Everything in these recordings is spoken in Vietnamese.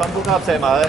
深呼吸射埋去。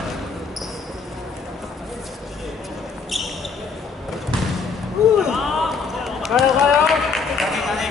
加油加油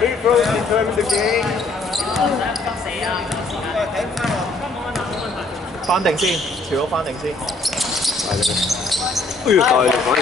！Free throws determine the game。翻定先，朝咗翻定先。係嘅。哎呀，大力反而。